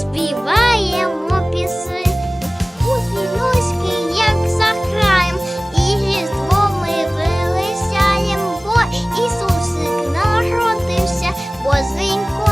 співаємо піси, у вілюськи, як за краєм, і різдво ми велисяєм, бо Ісусик народився, бо зиньку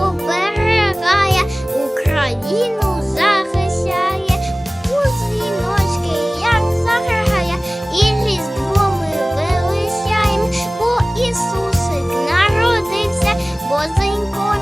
оберегає, Україну захищає, у дзвіночки, як заграє, і різдво ми величаєм, бо Ісусик народився, бо зенько.